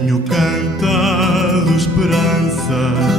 Tenho cantado esperança.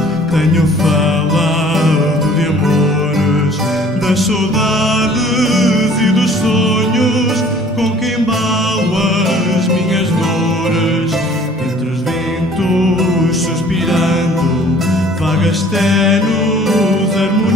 suspirando, vagas tenues harmonias.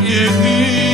give me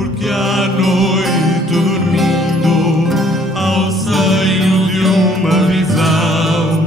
porque à noite dormindo ao seio de uma visão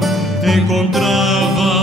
encontrava